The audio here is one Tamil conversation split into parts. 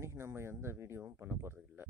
இன்றைக்கி நம்ம எந்த வீடியோவும் பண்ண போகிறது இல்லை.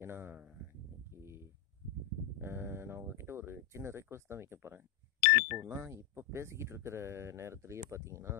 ஏன்னா இன்றைக்கி நான் உங்ககிட்ட ஒரு சின்ன ரெக்வஸ்ட் தான் வைக்க போகிறேன் இப்போலாம் இப்போ பேசிக்கிட்டு இருக்கிற நேரத்துலேயே பார்த்தீங்கன்னா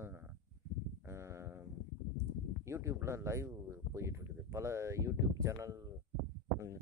யூடியூப்லாம் லைவ் போயிட்டுருக்குது பல யூடியூப் சேனல்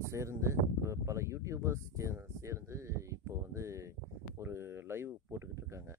சேர்ந்து பல யூடியூபர்ஸ் சே- சேர்ந்து இப்போ வந்து ஒரு லைவ் போட்டுக்கிட்டு இருக்காங்க.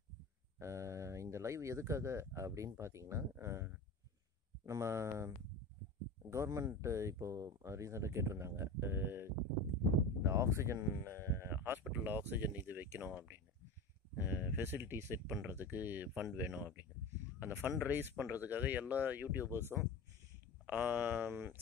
இந்த லைவ் எதுக்காக அப்படின்னு பார்த்தீங்கன்னா நம்ம கவர்மெண்ட் இப்போது ரீசெண்டாக கேட்டிருந்தாங்க. இந்த ஆக்சிஜன் ஹாஸ்பிட்டலில் ஆக்சிஜன் இது வைக்கணும் அப்படின்னு. ஃபெசிலிட்டி செட் பண்ணுறதுக்கு ஃபண்ட் வேணும் அப்படின்னு. அந்த ஃபண்ட் ரைஸ் பண்ணுறதுக்காக எல்லா யூடியூபர்ஸும்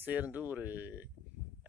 சேர்ந்து ஒரு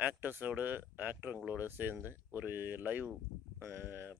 ஆக்டர்ஸோட ஆக்டருங்களோட சேர்ந்து ஒரு லைவ்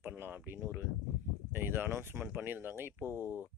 பண்ணலாம் அப்படின்னு ஒரு இது அனௌன்ஸ்மெண்ட் பண்ணியிருந்தாங்க. இப்போது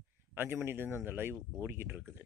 அஞ்சு மணிலேருந்து அந்த லைவ் ஓடிக்கிட்டு இருக்குது.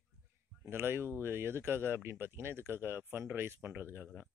இந்த லைவ் எதுக்காக அப்படின்னு பார்த்தீங்கன்னா இதுக்காக ஃபண்ட் ரைஸ் பண்ணுறதுக்காக தான்.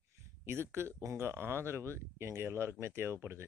இதுக்கு உங்கள் ஆதரவு எங்கள் எல்லாருக்குமே தேவைப்படுது.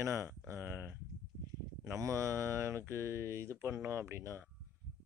ஏன்னா நம்மளுக்கு இது பண்ணோம் அப்படின்னா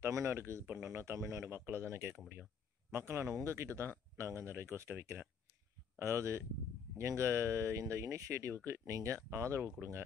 தமிழ்நாடுக்கு இது பண்ணோன்னா தமிழ்நாடு மக்களை தானே கேட்க முடியும். மக்களான உங்ககிட்ட தான் நாங்கள் இந்த ரெக்வஸ்ட்டை வைக்கிறேன். அதாவது எங்கள் இந்த இனிஷியேட்டிவுக்கு நீங்கள் ஆதரவு கொடுங்க.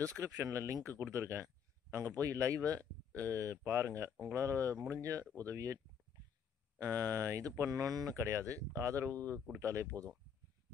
டிஸ்கிரிப்ஷனில் லிங்க் கொடுத்துருக்கேன். அங்கே போய் லைவை பாருங்கள் உங்களால் முடிஞ்ச உதவியை இது பண்ணணுன்னு கிடையாது. ஆதரவு கொடுத்தாலே போதும்.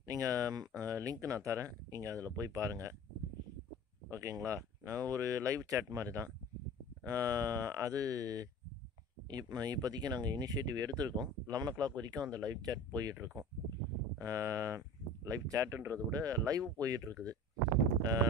நீங்கள் லிங்க் நான் தரேன். நீங்கள் அதில் போய் பாருங்கள் ஓகேங்களா? நான் ஒரு லைவ் சேட் மாதிரி தான். அது இப் இப்போதைக்கு நாங்கள் இனிஷியேட்டிவ் எடுத்திருக்கோம். லெவன் ஓ கிளாக் வரைக்கும் அந்த லைவ் சேட் போயிட்டுருக்கோம். லைவ் சேட்டுன்றதை விட லைவ் போயிட்டுருக்குது.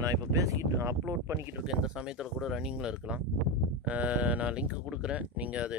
நான் இப்போ பேசிக்கிட்டு அப்லோட் பண்ணிக்கிட்டு இருக்கேன் இந்த சமயத்தில் கூட ரன்னிங்கில் இருக்கலாம். நான் லிங்க் கொடுக்குறேன். நீங்கள் அது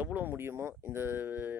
எவ்வளோ முடியுமோ இந்த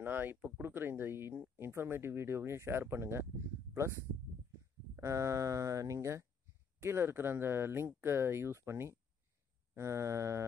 நான் இப்போ கொடுக்குற இந்த இன் இன்ஃபர்மேட்டிவ் வீடியோவையும் ஷேர் பண்ணுங்கள் ப்ளஸ் நீங்கள் கீழே இருக்கிற அந்த லிங்க்கை யூஸ் பண்ணி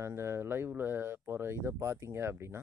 அந்த லைவில் போகிற இதை பார்த்தீங்க அப்படின்னா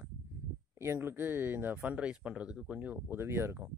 எங்களுக்கு இந்த ஃபண்ட் ரைஸ் பண்ணுறதுக்கு கொஞ்சம் உதவியாக இருக்கும்.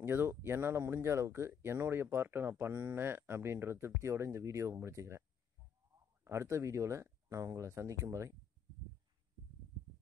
ஏதோ என்னால் முடிஞ்ச அளவுக்கு என்னுடைய பார்ட்டை நான் பண்ணேன் அப்படின்ற திருப்தியோடு இந்த வீடியோவை முடிச்சுக்கிறேன். அடுத்த வீடியோவில் நான் உங்களை சந்திக்கும் வரை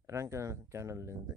ரங்கன் சேனல்லேருந்து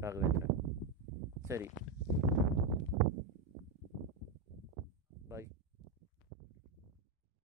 ராகவேந்திரன். சரி.